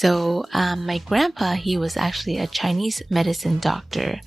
So, um, my grandpa, he was actually a Chinese medicine doctor.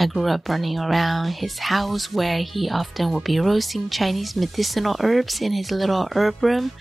I grew up running around his house where he often would be roasting Chinese medicinal herbs in his little herb room,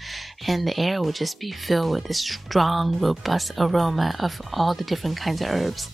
and the air would just be filled with this strong, robust aroma of all the different kinds of herbs.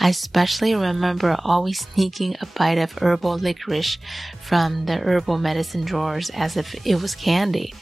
I especially remember always sneaking a bite of herbal licorice from the herbal medicine drawers as if it was candy.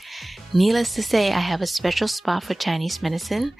Needless to say, I have a special spot for Chinese medicine,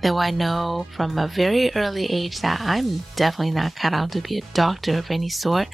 though I know from a very early age that I'm definitely not cut out to be a doctor of any sort.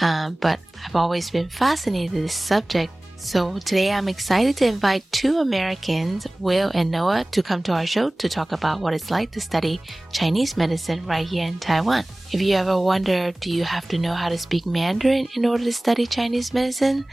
Um, but I've always been fascinated with this subject. So today I'm excited to invite two Americans, Will and Noah, to come to our show to talk about what it's like to study Chinese medicine right here in Taiwan. If you ever wonder, do you have to know how to speak Mandarin in order to study Chinese medicine?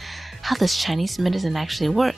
How does Chinese medicine actually work?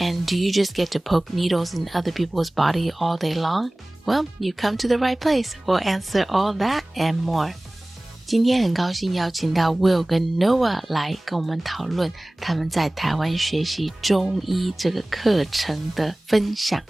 And do you just get to poke needles in other people's body all day long? Well, you come to the right place. We'll answer all that and more. 今天很高兴邀请到 Will 跟 Noah 来跟我们讨论他们在台湾学习中医这个课程的分享。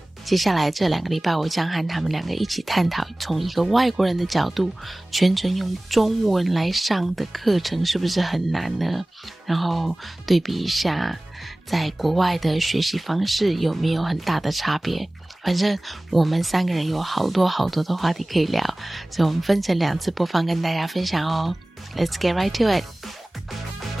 接下来这两个礼拜，我将和他们两个一起探讨，从一个外国人的角度，全程用中文来上的课程是不是很难呢？然后对比一下，在国外的学习方式有没有很大的差别？反正我们三个人有好多好多的话题可以聊，所以我们分成两次播放跟大家分享哦。Let's get right to it.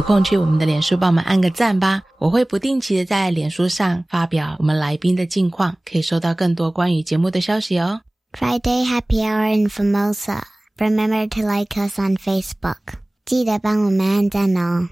有空去我们的脸书帮我们按个赞吧，我会不定期的在脸书上发表我们来宾的近况，可以收到更多关于节目的消息哦。Friday Happy Hour in Formosa. Remember to like us on Facebook. 记得帮我们按赞哦。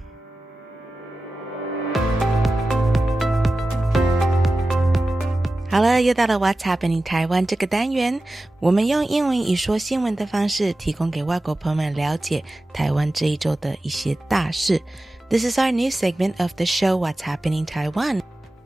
好了，又到了 What's Happening 台湾这个单元，我们用英文以说新闻的方式，提供给外国朋友们了解台湾这一周的一些大事。This is our new segment of the show What's Happening Taiwan.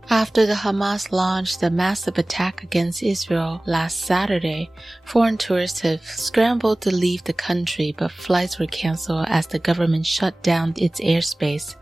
After the Hamas launched the massive attack against Israel last Saturday, foreign tourists have scrambled to leave the country, but flights were canceled as the government shut down its airspace.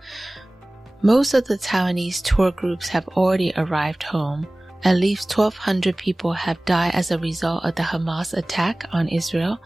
Most of the Taiwanese tour groups have already arrived home. At least 1,200 people have died as a result of the Hamas attack on Israel.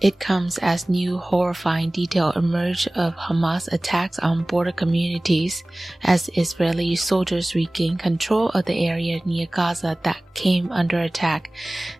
It comes as new horrifying detail emerge of Hamas attacks on border communities as Israeli soldiers regain control of the area near Gaza that came under attack.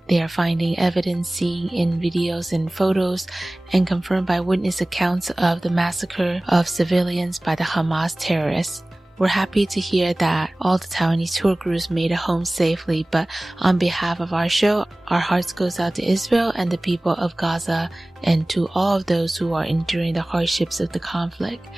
They are finding evidence seen in videos and photos and confirmed by witness accounts of the massacre of civilians by the Hamas terrorists. We're happy to hear that all the Taiwanese tour groups made it home safely, but on behalf of our show, our hearts goes out to Israel and the people of Gaza and to all of those who are enduring the hardships of the conflict.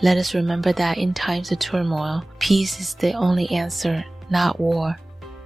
Let us remember that in times of turmoil, peace is the only answer, not war.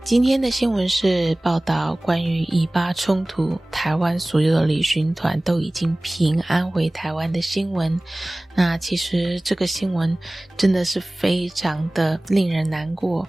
今天的新闻是报道关于以巴冲突，台湾所有的旅行团都已经平安回台湾的新闻。那其实这个新闻真的是非常的令人难过。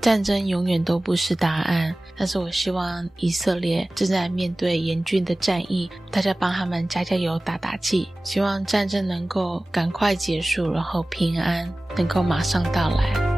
战争永远都不是答案，但是我希望以色列正在面对严峻的战役，大家帮他们加加油、打打气，希望战争能够赶快结束，然后平安能够马上到来。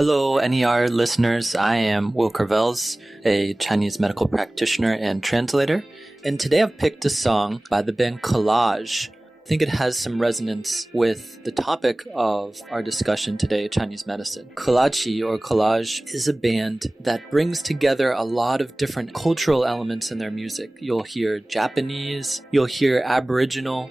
Hello, NER listeners. I am Will Ceurvels, a Chinese medical practitioner and translator. And today I've picked a song by the band Collage think it has some resonance with the topic of our discussion today, Chinese medicine. Kolachi or Collage is a band that brings together a lot of different cultural elements in their music. You'll hear Japanese, you'll hear Aboriginal,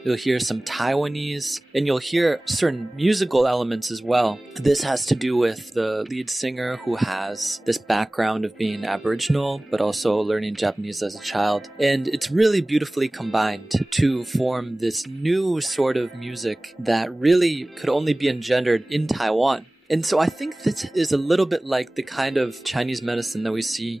you'll hear some Taiwanese, and you'll hear certain musical elements as well. This has to do with the lead singer who has this background of being Aboriginal, but also learning Japanese as a child. And it's really beautifully combined to form this new sort of music that really could only be engendered in Taiwan. And so I think this is a little bit like the kind of Chinese medicine that we see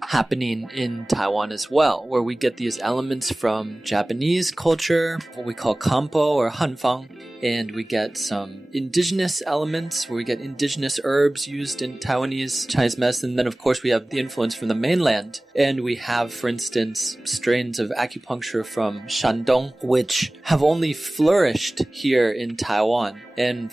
happening in Taiwan as well, where we get these elements from Japanese culture, what we call kampo or hanfang, and we get some indigenous elements where we get indigenous herbs used in Taiwanese Chinese medicine. Then, of course, we have the influence from the mainland, and we have, for instance, strains of acupuncture from Shandong, which have only flourished here in Taiwan, and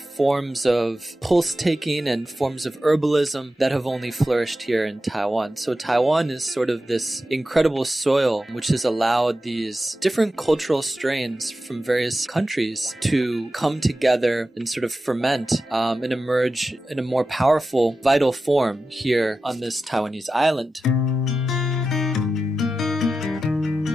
forms of pulse taking and forms of herbalism that have only flourished here in Taiwan. So, Taiwan is sort of this incredible soil which has allowed these different cultural strains from various countries to come together and sort of ferment um, and emerge in a more powerful, vital form here on this Taiwanese island.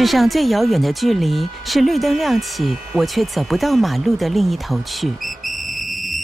世上最遥远的距离是绿灯亮起，我却走不到马路的另一头去。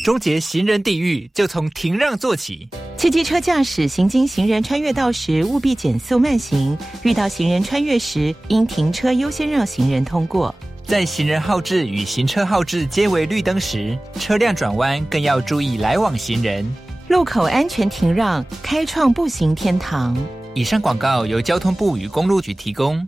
终结行人地狱，就从停让做起。汽机车驾驶行经行人穿越道时，务必减速慢行；遇到行人穿越时，应停车优先让行人通过。在行人号志与行车号志皆为绿灯时，车辆转弯更要注意来往行人。路口安全停让，开创步行天堂。以上广告由交通部与公路局提供。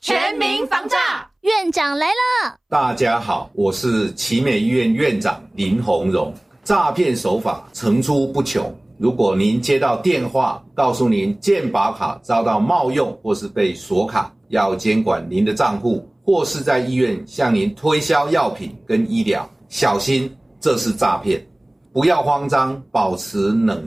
全民防诈，院长来了！大家好，我是奇美医院院长林鸿荣。诈骗手法层出不穷。如果您接到电话，告诉您健保卡遭到冒用或是被锁卡，要监管您的账户，或是在医院向您推销药品跟医疗，小心这是诈骗。不要慌张，保持冷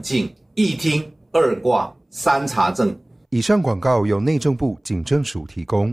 静，一听二挂三查证。以上广告由内政部警政署提供。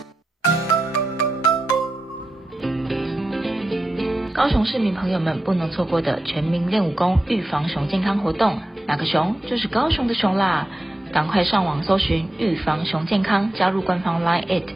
高雄市民朋友们不能错过的全民练武功预防熊健康活动，哪个熊就是高雄的熊啦！赶快上网搜寻预防熊健康，加入官方 Line it，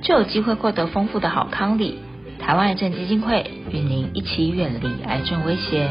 就有机会获得丰富的好康礼。台湾癌症基金会与您一起远离癌症威胁。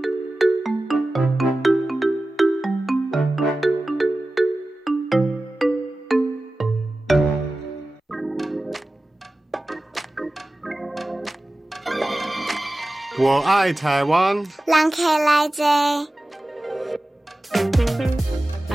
我爱台湾。让开来者。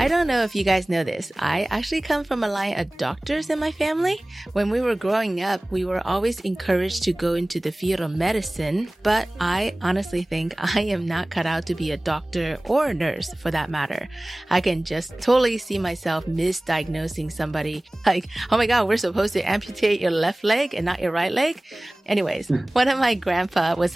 I don't know if you guys know this. I actually come from a line of doctors in my family. When we were growing up, we were always encouraged to go into the field of medicine, but I honestly think I am not cut out to be a doctor or a nurse for that matter. I can just totally see myself misdiagnosing somebody like, oh my God, we're supposed to amputate your left leg and not your right leg. Anyways, one of my grandpa was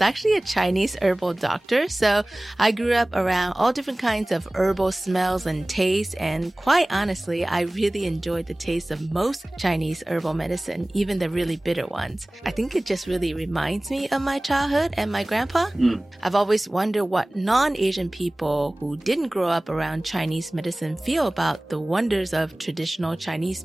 actually a Chinese herbal doctor. So I grew up around all different kinds of herbal smells and tastes. And quite honestly, I really enjoyed the taste of most Chinese herbal medicine, even the really bitter ones. I think it just really reminds me of my childhood and my grandpa. Mm. I've always wondered what non-Asian people who didn't grow up around Chinese medicine feel about the wonders of traditional Chinese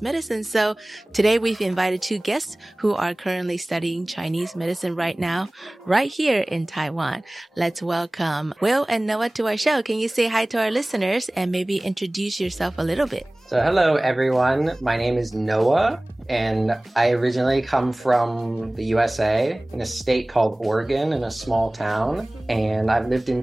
medicine. So today we've invited two guests who are currently studying Chinese medicine right now, right here in Taiwan. Let's welcome Will and Noah to our show. Can you say hi to our listeners and maybe introduce yourself a little bit? So, hello everyone. My name is Noah, and I originally come from the USA in a state called Oregon in a small town. And I've lived in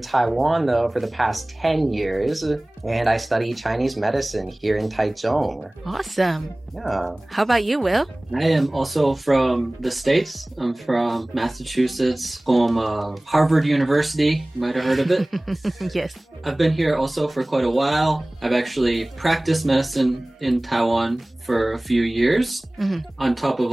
Taiwan though for the past 10 years, and I study Chinese medicine here in Taichung. Awesome. Yeah. How about you, Will? I am also from the States. I'm from Massachusetts, home of Harvard University. You might have heard of it. yes. I've been here also for quite a while. I've actually practiced medicine in Taiwan for a few years, Mhm. on top of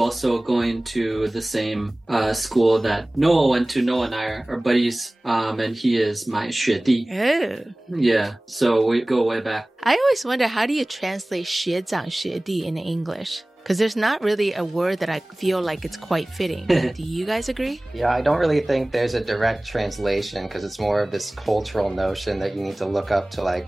also going to the same uh, school that Noah went to. Noah and I are, are buddies, um, and he is my 学弟. Oh. Yeah, so we go way back. I always wonder how do you translate 学长学弟 in English? Because there's not really a word that I feel like it's quite fitting. do you guys agree? Yeah, I don't really think there's a direct translation because it's more of this cultural notion that you need to look up to like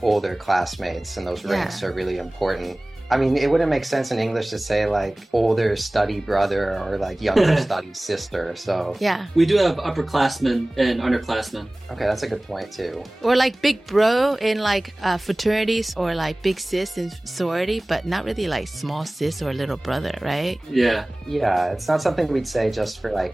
older classmates, and those Yeah. ranks are really important. I mean, it wouldn't make sense in English to say like older study brother or like younger study sister. So Yeah. We do have upperclassmen and underclassmen. okay, that's a good point too. Or like big bro in like uh, fraternities or like big sis in sorority, but not really like small sis or little brother, right? Yeah. Yeah, it's not something we'd say just for like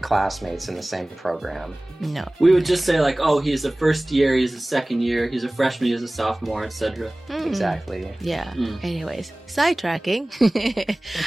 classmates in the same program. No. We would just say like, oh, he's a first year, he's a second year, he's a freshman, he's a sophomore, etc. Hmm. Exactly. Yeah. Mm. Anyways, sidetracking.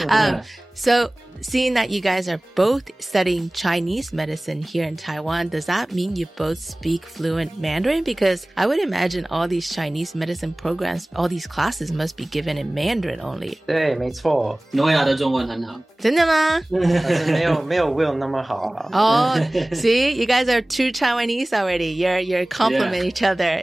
um, so, seeing that you guys are both studying Chinese medicine here in Taiwan, does that mean you both speak fluent Mandarin? Because I would imagine all these Chinese medicine programs, all these classes must be given in Mandarin only. 对，没错。诺亚的中文很好。真的吗？但是没有没有 Will 那么好啊。 Oh, see, you guys are two Taiwanese already. You're you're complement each other.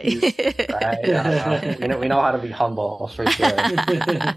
Right? Yeah, we know we know how to be humble for sure.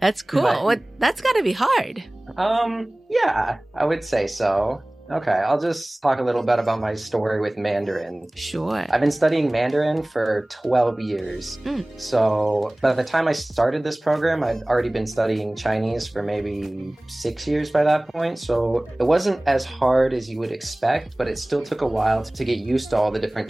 That's cool. But- what that's got to be hard. Um, yeah, I would say so. Okay, I'll just talk a little bit about my story with Mandarin. Sure. I've been studying Mandarin for 12 years. Mm. So by the time I started this program, I'd already been studying Chinese for maybe six years by that point. So it wasn't as hard as you would expect, but it still took a while to get used to all the different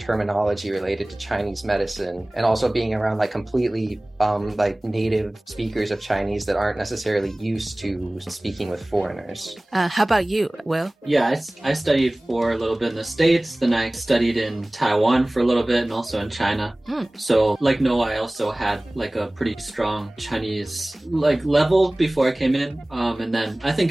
terminology related to Chinese medicine and also being around like completely um, like native speakers of Chinese that aren't necessarily used to speaking with foreigners. Uh, how about you, Will? Yeah, I, studied for a little bit in the States, then I studied in Taiwan for a little bit and also in China. Hmm. So, like Noah, I also had like a pretty strong Chinese like level before I came in. Um, and then I think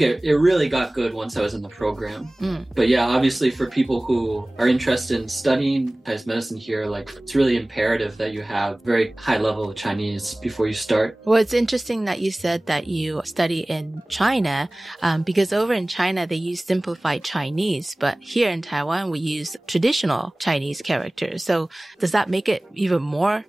it, it really got good once I was in the program. Mm. But yeah, obviously for people who are interested in studying Chinese medicine here, like it's really imperative that you have very high level of Chinese before you start. Well, it's interesting that you said that you study in China, um, because over in China they use simplified Chinese, but here in Taiwan we use traditional Chinese characters. So does that make it even more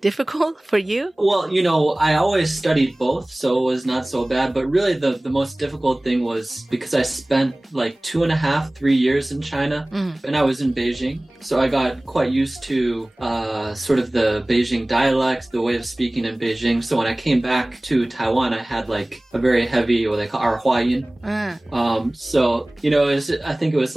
difficult for you? Well, you know, I always studied both, so it was not so bad. But really, the, the most difficult thing was because I spent like two and a half, three years in China, Mm. and I was in Beijing. So I got quite used to uh, sort of the Beijing dialect, the way of speaking in Beijing. So when I came back to Taiwan, I had like a very heavy what they call Erhuayin. Mm. Um, so you know, was, I think it was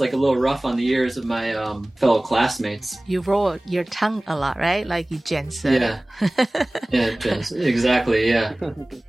like a little rough on the ears of my um, fellow classmates. You roll your tongue a lot, right? Like you Jensen. Uh. Yeah, yeah, Jensen. Exactly. Yeah.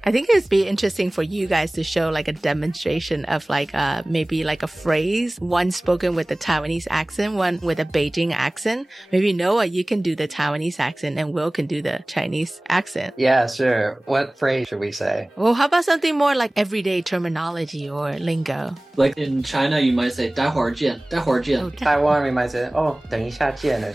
I think it'd be interesting for you guys to show like a demonstration of like uh, maybe like a phrase, one spoken with the Taiwanese accent, one with a Beijing accent. Maybe Noah, you can do the Taiwanese accent and Will can do the Chinese accent. Yeah, sure. What phrase should we say? Well, how about something more like everyday terminology or lingo? Like in China, you might say 待会儿见,待会儿见. Taiwan, we might say, oh, 等一下见 or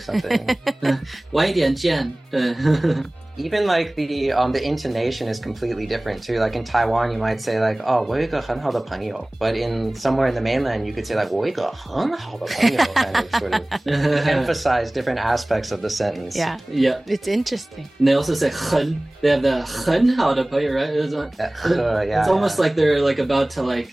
something. 晚一点见. 对. Even like the um the intonation is completely different too. Like in Taiwan, you might say like, "Oh, 我有一个很好的朋友," but in somewhere in the mainland, you could say like, 我有一个很好的朋友, kind of sort of emphasize different aspects of the sentence. Yeah. Yeah. It's interesting. And they also say 很. They have the 很好的朋友, right? It's, like- Uh, yeah, it's almost like they're like about to like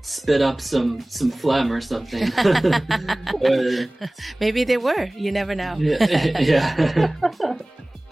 spit up some some phlegm or something. Or- Maybe they were. You never know. yeah. yeah.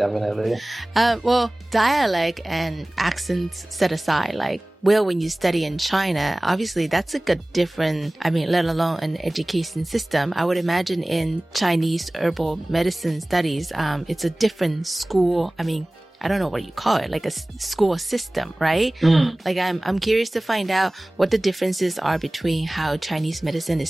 Definitely. Uh, well, dialect and accents set aside, like, well, when you study in China, obviously that's like a different, I mean, let alone an education system. I would imagine in Chinese herbal medicine studies, um, it's a different school. I mean, I don't know what you call it, like a s- school system, right? Mm. Like I'm, I'm curious to find out what the differences are between how Chinese medicine is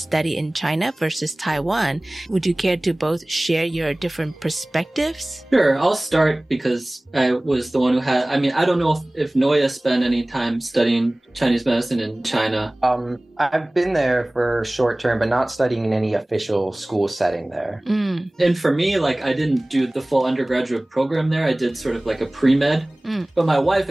studied in China versus Taiwan. Would you care to both share your different perspectives? Sure, I'll start because I was the one who had. I mean, I don't know if, if Noah spent any time studying Chinese medicine in China. Um, I've been there for short term, but not studying in any official school setting there. Mm. And for me, like, I didn't do the full undergraduate program there. I did sort of like a pre med. Mm. But my wife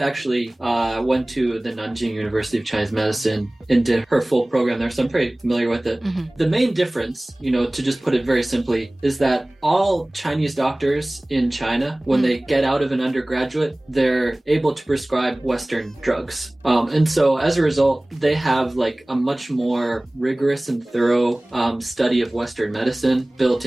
actually uh, went to the Nanjing University of Chinese Medicine and did her full program there. So I'm pretty familiar with it. Mhm. The main difference, you know, to just put it very simply, is that all Chinese doctors in China, when Mm. they get out of an undergraduate, they're able to prescribe Western drugs. Um, and so as a result, they have like a much more rigorous and thorough um, study of Western medicine built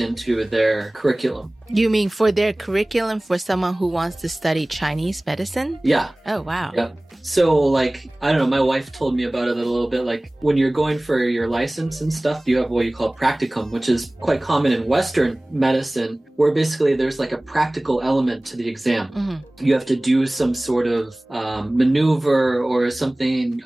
into their curriculum. You mean for their curriculum for someone who wants to study Chinese medicine? Yeah. Oh, wow. Yeah. So, like, I don't know, my wife told me about it a little bit. Like, when you're going for your license and stuff, you have what you call practicum, which is quite common in Western medicine, where basically there's like a practical element to the exam. Mm-hmm. You have to do some sort of um, maneuver or something,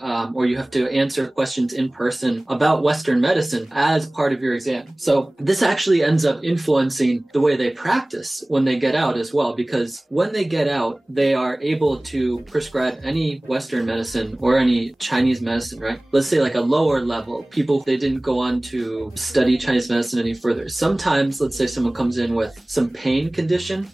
um, or you have to answer questions in person about Western medicine as part of your exam. So, this actually ends up influencing the way they practice when they get out as well, because when they get out, they are able to prescribe any Western medicine or any Chinese medicine, right? Let's say like a lower level, people, they didn't go on to study Chinese medicine any further. Sometimes, let's say someone comes in with some pain condition,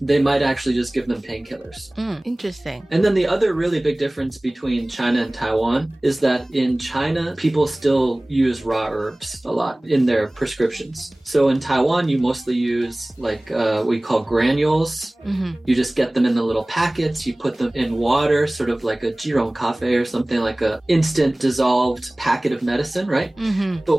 they might actually just give them painkillers. Mm, interesting. And then the other really big difference between China and Taiwan is that in China, people still use raw herbs a lot in their prescriptions. So in Taiwan, you mostly use like uh, we call granules. Mm-hmm. You just get them in the little packets, you put them in water, sort of like a jirong cafe or something like a instant dissolved packet of medicine, right? Mm-hmm. But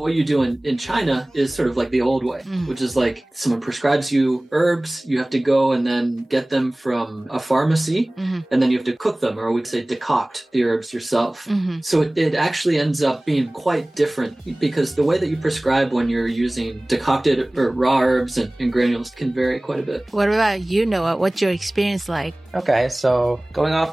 what you do in, in China is sort of like the old way, Mm. which is like someone prescribes you herbs, you have to go and then get them from a pharmacy, Mhm. and then you have to cook them, or we'd say decoct the herbs yourself. Mhm. So it, it actually ends up being quite different because the way that you prescribe when you're using decocted or raw herbs and, and granules can vary quite a bit. What about you, Noah? What's your experience like? Okay, so going off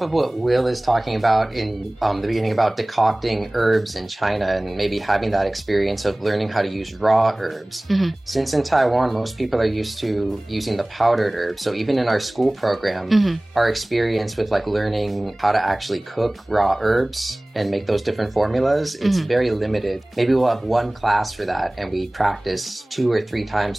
of what Will is talking about in um, the beginning about decocting herbs in China and maybe having that experience of learning how to use raw herbs. Mhm. Since in Taiwan, most people are used to using the powdered herbs. So even in our school program, Mhm. our experience with like learning how to actually cook raw herbs and make those different formulas, it's Mhm. very limited. Maybe we'll have one class for that and we practice two or three times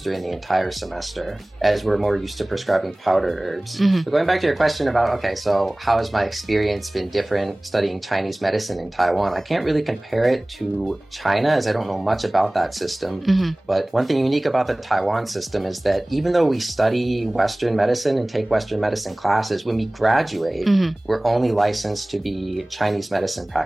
during the entire semester as we're more used to prescribing powdered herbs. Mhm. But going back to your question about, okay, so how has my experience been different studying Chinese medicine in Taiwan? I can't really compare it to China as I don't know much about that system. Mhm. But one thing unique about the Taiwan system is that even though we study Western medicine and take Western medicine classes, when we graduate, Mhm. we're only licensed to be Chinese medicine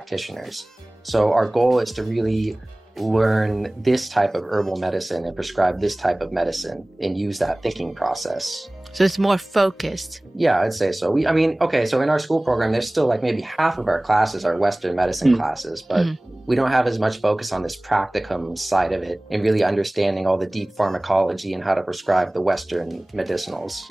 practitioners. So our goal is to really learn this type of herbal medicine and prescribe this type of medicine and use that thinking process. So it's more focused. Yeah, I'd say so. We, I mean, okay, so in our school program, there's still like maybe half of our classes are Western medicine Mm. classes, but Mhm. We don't have as much focus on this practicum side of it and really understanding all the deep pharmacology and how to prescribe the Western medicinals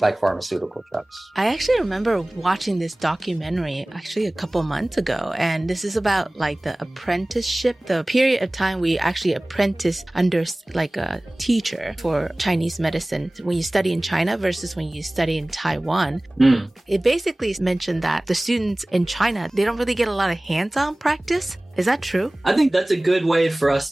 like pharmaceutical drugs. I actually remember watching this documentary actually a couple months ago, and this is about like the apprenticeship, the period of time we actually apprentice under like a teacher for Chinese medicine when you study in China versus when you study in Taiwan. Mm. It basically mentioned that the students in China, they don't really get a lot of hands-on practice. Is that true? I think that's a good way for us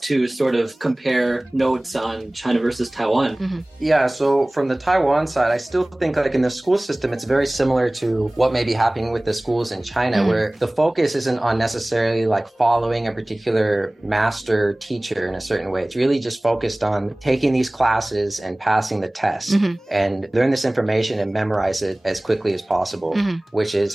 to sort of compare notes on China versus Taiwan. Yeah, so from the Taiwan side, I still think like in the school system, it's very similar to what may be happening with the schools in China, Mm. where the focus isn't on necessarily like following a particular master teacher in a certain way. It's really just focused on taking these classes and passing the test Mhm. and learn this information and memorize it as quickly as possible, Mhm. which is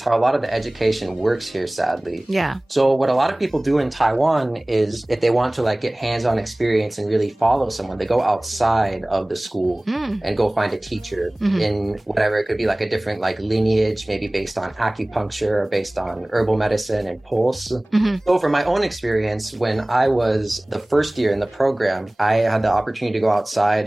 how a lot of the education works here, sadly. Yeah. So what a lot of people do in Taiwan is if they want to like get hands-on experience and really follow someone, they go outside of the school Mm. and go find a teacher Mhm. in whatever it could be like a different like lineage, maybe based on acupuncture or based on herbal medicine and pulse. Mhm. So from my own experience, when I was the first year in the program, I had the opportunity to go outside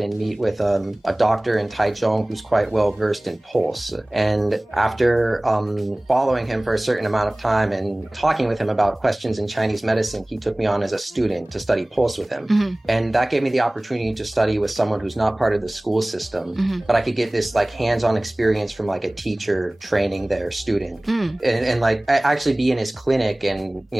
and meet with um, a doctor in Taichung who's quite well versed in pulse. And after um, following him for a certain amount of time and talking with him about questions in Chinese medicine, he took me on as a student to study pulse with him. Mhm. And that gave me the opportunity to study with someone who's not part of the school system, Mhm. but I could get this like hands-on experience from like a teacher training their student Mm. and, and like actually be in his clinic and you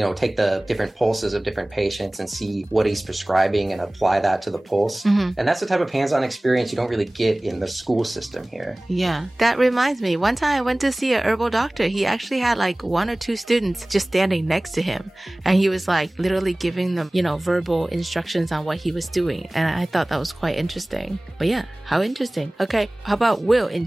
know take the different pulses of different patients and see what he's prescribing and apply that to the pulse Mhm. and that's the type of hands-on experience you don't really get in the school system here Yeah, that reminds me. One time I went to see a herbal doctor. He actually had like one or two students just standing next to him, and he he was like literally giving them, you know, verbal instructions on what he was doing. And I thought that was quite interesting. But yeah, how interesting. Okay. How about Will? In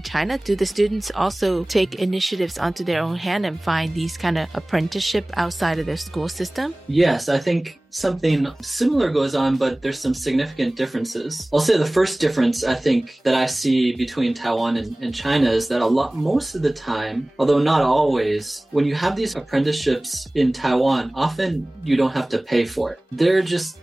China, do the students also take initiatives onto their own hand and find these kind of apprenticeship outside of their school system? Yes, I think something similar goes on, but there's some significant differences. I'll say the first difference I think that I see between Taiwan and, and, China is that a lot, most of the time, although not always, when you have these apprenticeships in Taiwan, often you don't have to pay for it. They're just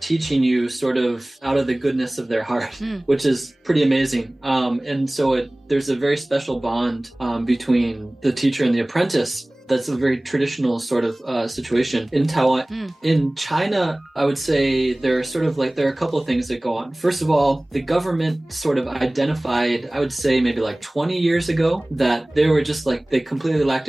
teaching you sort of out of the goodness of their heart, mm. which is pretty amazing. Um, and so it, there's a very special bond um, between the teacher and the apprentice that's a very traditional sort of uh, situation in Taiwan. Mm. In China, I would say there are sort of like there are a couple of things that go on. First of all, the government sort of identified, I would say maybe like 20 years ago, that they were just like they completely lacked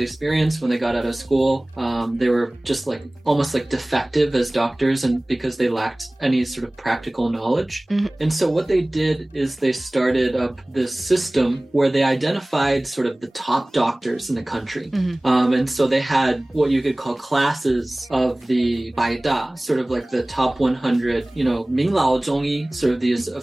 experience when they got out of school. Um, they were just like almost like defective as doctors, and because they lacked any sort of practical knowledge. Mm-hmm. And so what they did is they started up this system where they identified sort of the top doctors in the country, mm-hmm. um, and so they had what you could call classes of the Baida, sort of like the top 100, you know, Minglao Zhongyi, sort of these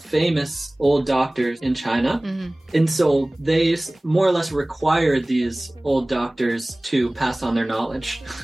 famous old doctors in China. Mm-hmm. And so they more or less required these old doctors to pass on their knowledge.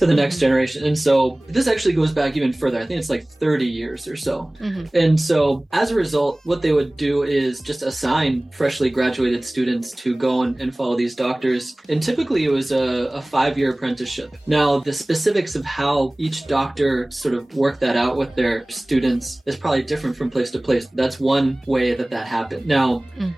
to the next generation. And so this actually goes back even further. I think it's like 30 years or so. Mm-hmm. And so as a result, what they would do is just assign freshly graduated students to go and, and follow these doctors. And typically it was a, a five year apprenticeship. Now, the specifics of how each doctor sort of worked that out with their students is probably different from place to place. That's one way that that happened. Now, mm.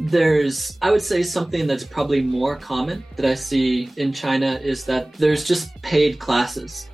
there's, I would say something that's probably more common that I see in China is that there's just paid classes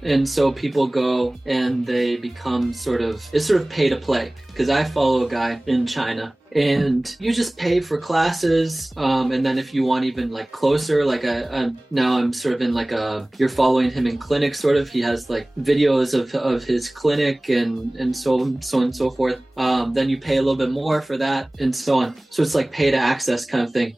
And so people go and they become sort of, it's sort of pay to play. Because I follow a guy in China and you just pay for classes um, and then if you want even like closer like I, I'm, now i'm sort of in like a you're following him in clinic sort of. He has like videos of, of his clinic and and so so on and so forth. Um, then you pay a little bit more for that and so on. So it's like pay to access kind of thing.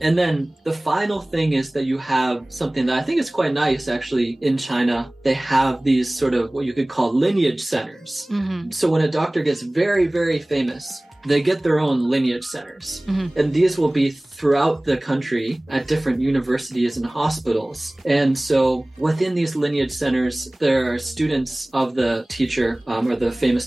And then the final thing is that you have something that i think is quite nice actually in china. They have these sort of what you could call lineage centers. Mm-hmm. so when a doctor gets very very famous they get their own lineage centers. Mm-hmm. And these will be throughout the country at different universities and hospitals. And so within these lineage centers, there are students of the teacher um, or the famous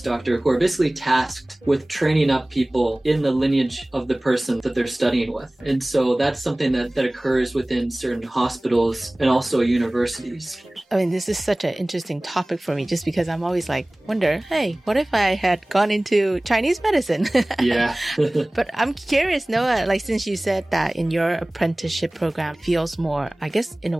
doctor who are basically tasked with training up people in the lineage of the person that they're studying with. And so that's something that, that occurs within certain hospitals and also universities. I mean, this is such an interesting topic for me just because I'm always like, wonder, hey, what if I had gone into Chinese medicine? yeah. but I'm curious, Noah, like since you said that in your apprenticeship program feels more, I guess, in a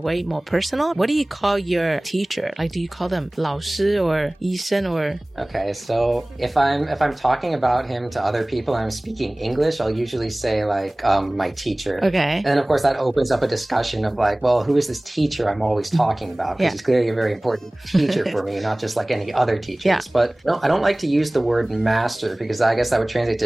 way, more personal, what do you call your teacher? Like, do you call them 老师 or 医生 or? Okay, so if I'm if I'm talking about him to other people and I'm speaking English, I'll usually say like um, my teacher. Okay. And of course, that opens up a discussion of like, well, who is this teacher I'm always talking about? Because yeah clearly a very important teacher for me, not just like any other teachers. Yeah. But no, I don't like to use the word master because I guess that would translate to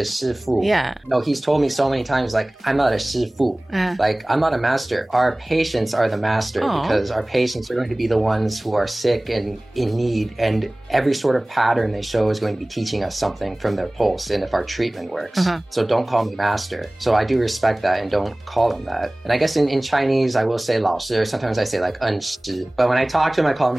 shifu. Yeah. No, he's told me so many times, like, I'm not a shifu. Uh. Like, I'm not a master. Our patients are the master Aww. because our patients are going to be the ones who are sick and in need. And every sort of pattern they show is going to be teaching us something from their pulse and if our treatment works. Uh-huh. So don't call me master. So I do respect that and don't call him that. And I guess in, in Chinese, I will say lao shi, or sometimes I say like. But when I talk to him I call him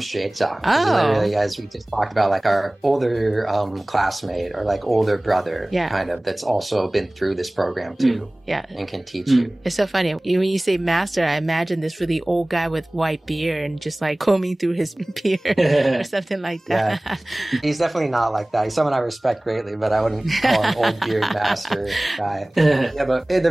学长. Oh. Literally as we just talked about like our older um, classmate or like older brother yeah. kind of that's also been through this program too. Mm. Yeah. And can teach mm. you. It's so funny. When you say master, I imagine this really old guy with white beard and just like combing through his beard or something like that. Yeah. He's definitely not like that. He's someone I respect greatly, but I wouldn't call him old beard master guy. yeah, but the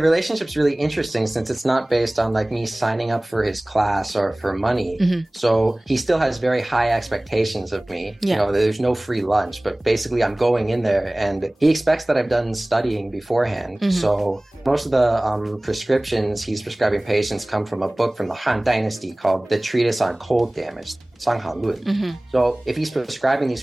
relationship's really interesting since it's not based on like me signing up for his class or for money. Mm-hmm. So he still has very high expectations of me. Yeah. You know, there's no free lunch, but basically I'm going in there and he expects that I've done studying beforehand. Mm-hmm. So most of the um, prescriptions he's prescribing patients come from a book from the Han Dynasty called The Treatise on Cold Damage. Shanghanlun. Mhm. So if he's prescribing these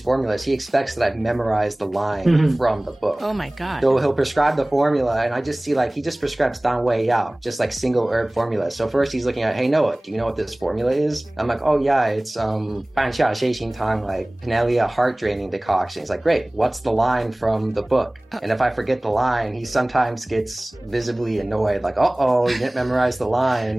formulas, he expects that I've memorized the line Mhm. from the book. Oh my god. So he'll prescribe the formula, and I just see like he just prescribes Dan Wei Yao, just like single herb formula. So first he's looking at, hey Noah, do you know what this formula is? I'm like, oh yeah, it's um Ban Xia Xie Xin Tang, like Pinellia heart draining decoction. He's like, great, what's the line from the book? And if I forget the line, he sometimes gets visibly annoyed, like, uh oh, you didn't memorize the line.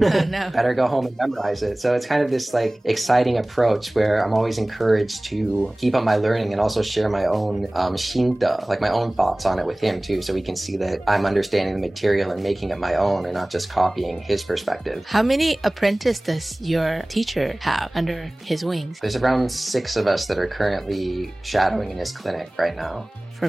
no. Better go home and memorize it. So it's kind of this like exciting approach where I'm always encouraged to keep up my learning and also share my own um, shinta, like my own thoughts on it with him too, so we can see that I'm understanding the material and making it my own and not just copying his perspective. How many apprentices does your teacher have under his wings? There's around six of us that are currently shadowing in his clinic right now. For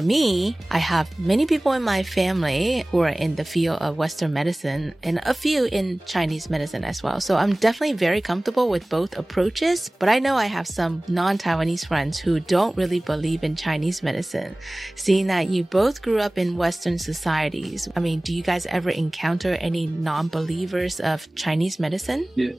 me, I have many people in my family who are in the field of Western medicine and a few in Chinese medicine as well. So I'm definitely very comfortable with both approaches, but I know I have some non-Taiwanese friends who don't really believe in Chinese medicine. Seeing that you both grew up in Western societies, I mean, do you guys ever encounter any non-believers of Chinese medicine? Yeah.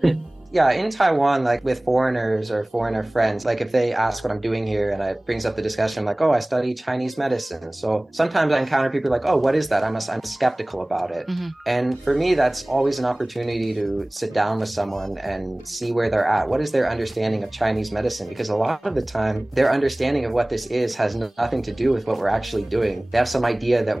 yeah, in Taiwan, like with foreigners or foreigner friends, like if they ask what I'm doing here and it brings up the discussion, like, oh, I study Chinese medicine. So sometimes I encounter people like, oh, what is that? I'm, a, I'm skeptical about it. Mhm. And for me, that's always an opportunity to sit down with someone and see where they're at. What is their understanding of Chinese medicine? Because a lot of the time, their understanding of what this is has nothing to do with what we're actually doing. They have some idea that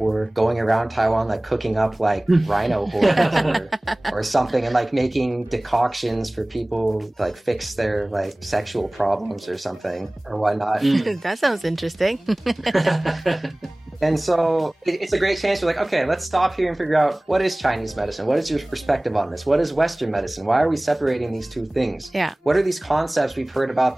we're going around Taiwan, like cooking up like rhino horns or, or something and like making decoctions for people to like fix their like sexual problems or something or whatnot. Mm. that sounds interesting. And so it- it's a great chance. We're like, okay, let's stop here and figure out what is Chinese medicine? What is your perspective on this? What is Western medicine? Why are we separating these two things? Yeah. What are these concepts we've heard about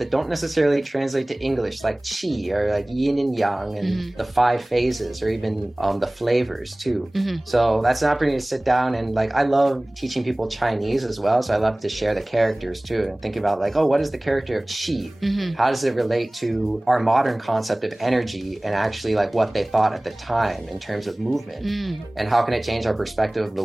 that don't necessarily translate to English, like qi or like yin and yang and Mhm. the five phases or even um, the flavors too? Mhm. So that's an opportunity to sit down and like I love teaching people Chinese as well. So I love to share the characters too and think about like, oh, what is the character of qi? Mhm. How does it relate to our modern concept of energy and actually like what they thought at the time in terms of movement? Mm. And how can it change our perspective of the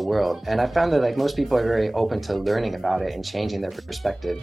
world? And I found that like most people are very open to learning about it and changing their perspective.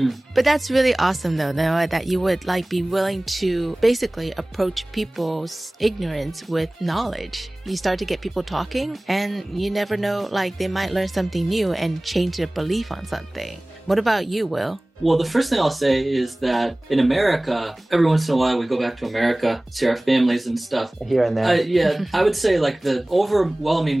But that's really awesome though, Noah, that you would like be willing to basically approach people's ignorance with knowledge. You start to get people talking and you never know, like they might learn something new and change their belief on something. What about you, Will? Well, the first thing I'll say is that in America, every once in a while we go back to America, see our families and stuff. Here and there. Uh, yeah, I would say like the overwhelming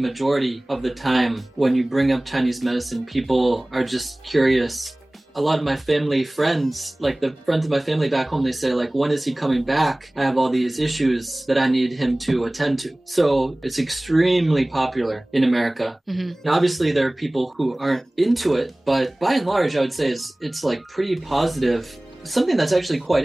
majority of the time when you bring up Chinese medicine, people are just curious. A lot of my family friends, like the friends of my family back home, they say like, when is he coming back? I have all these issues that I need him to attend to. So it's extremely popular in America. Mm-hmm. Now, obviously, there are people who aren't into it, but by and large, I would say it's it's like pretty positive. Something that's actually quite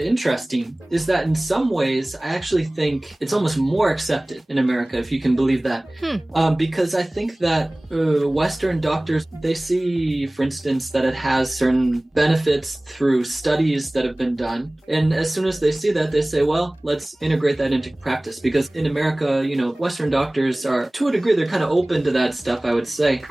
interesting is that in some ways, I actually think it's almost more accepted in America, if you can believe that. Hmm. Um, because I think that uh, Western doctors they see, for instance, that it has certain benefits through studies that have been done, and as soon as they see that, they say, "Well, let's integrate that into practice." Because in America, you know, Western doctors are to a degree they're kind of open to that stuff. I would say.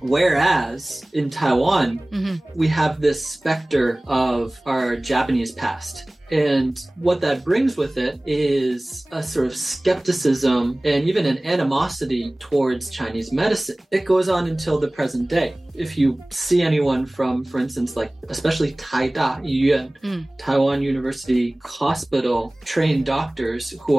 Whereas in Taiwan, Mm-hmm. we have this specter of our Japanese past. And what that brings with it is a sort of skepticism and even an animosity towards Chinese medicine. It goes on until the present day. If you see anyone from, for instance, like especially Taida Yuan, Mm. Taiwan University Hospital trained doctors who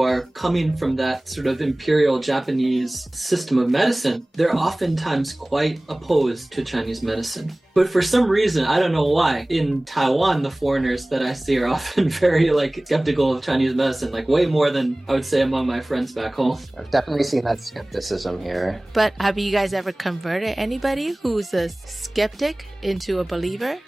are coming from that sort of imperial Japanese system of medicine, they're oftentimes quite opposed to Chinese medicine. But for some reason, I don't know why, in Taiwan, the foreigners that I see are often very like skeptical of Chinese medicine, like way more than I would say among my friends back home. I've definitely seen that skepticism here. But have you guys ever converted anybody who's a skeptic into a believer?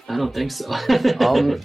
I don't think so. Um,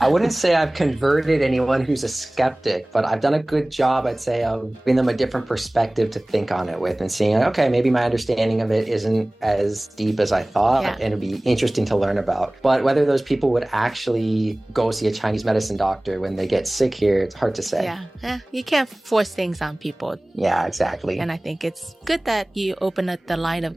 I wouldn't say I've converted anyone who's a skeptic, but I've done a good job, I'd say, of giving them a different perspective to think on it with and seeing, like, okay, maybe my understanding of it isn't as deep as I thought, Yeah. and it'd be interesting to learn about. But whether those people would actually go see a Chinese medicine doctor when they get sick here, it's hard to say. Yeah. Eh, you can't force things on people. Yeah, exactly. And I think it's good that you open up the line of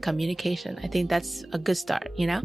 communication. I think that's a good start, you know?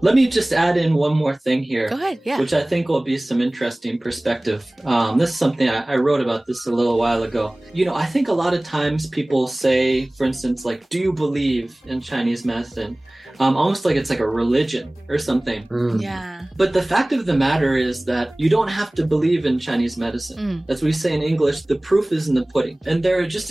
Let me just add in one more thing here. Go ahead, yeah. Which I think will be some interesting perspective. Um, this is something I, I wrote about this a little while ago. You know, I think a lot of times people say, for instance, like, do you believe in Chinese medicine? Um, almost like it's like a religion or something. Yeah. But the fact of the matter is that you don't have to believe in Chinese medicine. Mm. As we say in English, the proof is in the pudding. And there are just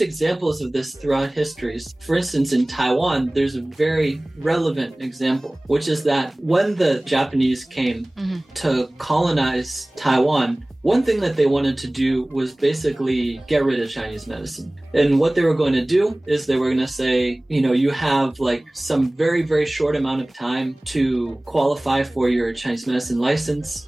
examples of this throughout histories. For instance, in Taiwan, there's a very relevant example, which is that when the Japanese came Mhm. to colonize Taiwan, one thing that they wanted to do was basically get rid of Chinese medicine. And what they were going to do is they were going to say, you know, you have like some very, very short amount of time to qualify for your Chinese medicine license.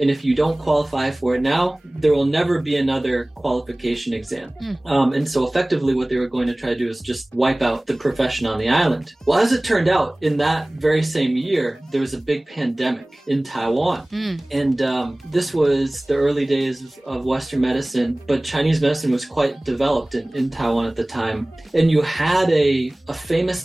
And if you don't qualify for it now, there will never be another qualification exam. Mm. Um, and so effectively what they were going to try to do is just wipe out the profession on the island. Well, as it turned out, in that very same year, there was a big pandemic in Taiwan. Mm. And um, this was the early days of, of Western medicine, but Chinese medicine was quite developed in, in Taiwan at the time. And you had a, a famous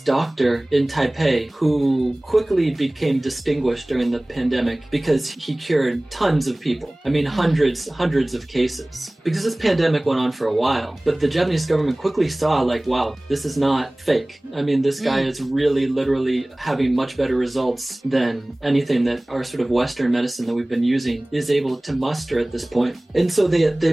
doctor in Taipei who quickly became distinguished during the pandemic because he cured tons of people. I mean, hundreds, hundreds of cases. Because this pandemic went on for a while, but the Japanese government quickly saw, like, wow, this is not fake. I mean, this guy Mm. is really literally having much better results than anything that our sort of Western medicine that we've been using is able to muster at this point. And so they they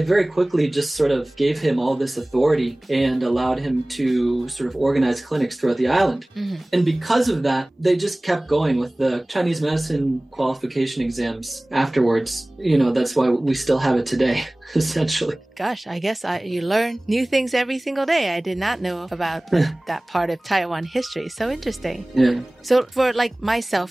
very quickly just sort of gave him all this authority and allowed him to sort of organize clinics throughout the island. Mhm. And because of that, they just kept going with the Chinese medicine qualification exams afterwards. You know, that's why we still have it today, essentially. Gosh, I guess I, you learn new things every single day. I did not know about that part of Taiwan history. So interesting. Yeah. So for like myself,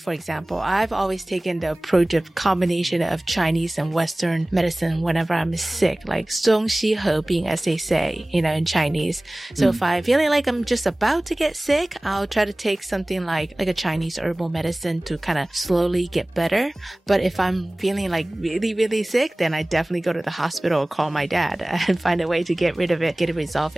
for example, I've always taken the approach of combination of Chinese and Western medicine whenever I'm sick, like 中西合并, as they say, you know, in Chinese. So Mm. if I'm feeling like I'm just about to get sick, I'll try to take something like, like a Chinese herbal medicine to kind of slowly get better. But if I'm feeling like really, really sick, then I definitely go to the hospital or call my dad and find a way to get rid of it, get it resolved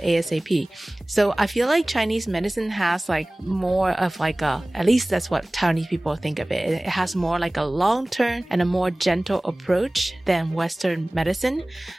ASAP. So I feel like Chinese medicine has like more of like a, at least that's what Taiwanese people think of it. It has more like a long term and a more gentle approach than Western medicine.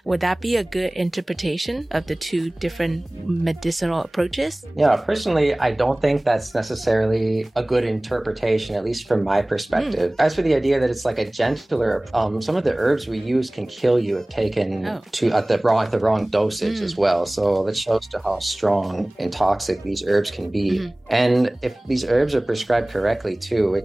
would that be a good interpretation of the two different medicinal approaches? Yeah, personally, I don't think that's necessarily a good interpretation, at least from my perspective. As for the idea that it's like a gentler, um, some of the herbs we use can kill you if taken Oh. to at the wrong at the wrong dosage Mm. as well. So that shows to how strong and toxic these herbs can be. Mhm. And if these herbs are prescribed correctly too, it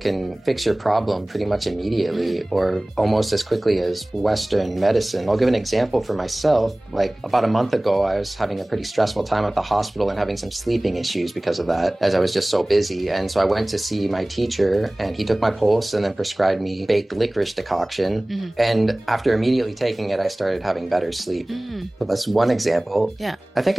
can fix your problem pretty much immediately or almost as quickly as Western medicine. I'll give an example for myself. Like about a month ago, I was having a pretty stressful time at the hospital and having some sleeping issues because of that, as I was just so busy. And so I went to see my teacher and he took my pulse and then prescribed me baked licorice decoction. Mhm. And after immediately taking it, I started having better sleep. Mm. So that's one example. Yeah. I think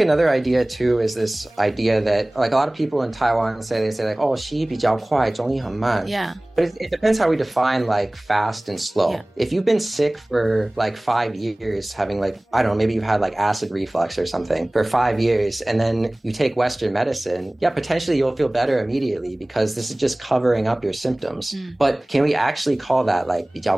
another idea too is this idea that like a lot of people in Taiwan say they say like oh 西医比较快，中医很慢。 Yeah. But it, it depends how we define like fast and slow. Yeah. If you've been sick for like five years, having like I don't know, maybe you've had like acid reflux or something for five years, and then you take Western medicine, yeah, potentially you'll feel better immediately because this is just covering up your symptoms. Mm. But can we actually call that like 比较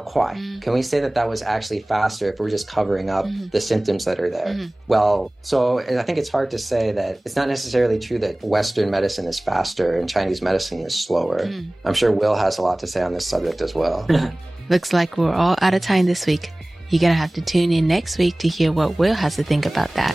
快? Mm. Can we say that that was actually faster if we're just covering up Mhm. the symptoms that are there? Mhm. Well, so I think it's hard to say that it's not necessarily true that Western medicine is faster and Chinese medicine is slower. Mm. I'm sure Will has a lot to say on this subject as well. Looks like we're all out of time this week. You're gonna have to tune in next week to hear what Will has to think about that.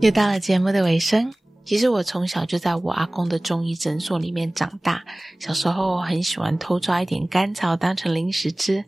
又到了节目的尾声。其实我从小就在我阿公的中医诊所里面长大，小时候很喜欢偷抓一点甘草当成零食吃，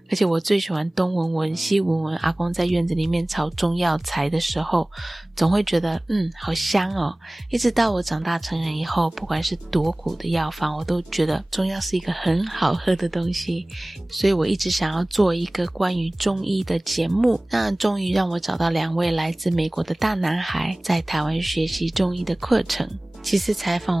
而且我最喜欢东闻闻西闻闻阿公在院子里面炒中药材的时候，总会觉得嗯好香哦。一直到我长大成人以后，不管是多苦的药方，我都觉得中药是一个很好喝的东西，所以我一直想要做一个关于中医的节目。那终于让我找到两位来自美国的大男孩，在台湾学习中医的课程。其实采访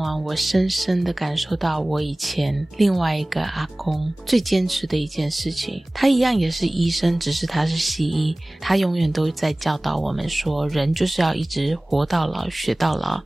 完，我深深的感受到我以前另外一个阿公最坚持的一件事情。他一样也是医生，只是他是西医。他永远都在教导我们说，人就是要一直活到老学到老。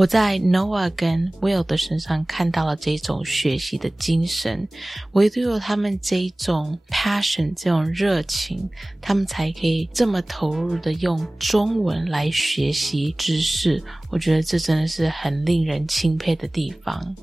我在 Noah 跟 Will 的身上看到了这种学习的精神。唯独有他们这一种 passion，这种热情，他们才可以这么投入的用中文来学习知识。我觉得这真的是很令人钦佩的地方。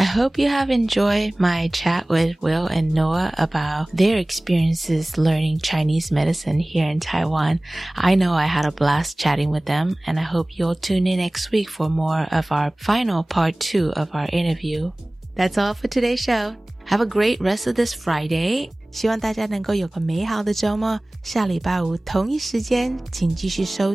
I hope you have enjoyed my chat with Will and Noah about their experiences learning Chinese medicine here in Taiwan. I know I had a blast chatting with them, and I hope you'll tune in next week for more of our final part two of our interview. That's all for today's show. Have a great rest of this Friday. 希望大家能够有个美好的周末。下礼拜五同一时间，请继续收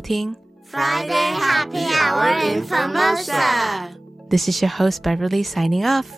听 Friday Happy Hour in Formosa. this is your host, Beverly, signing off.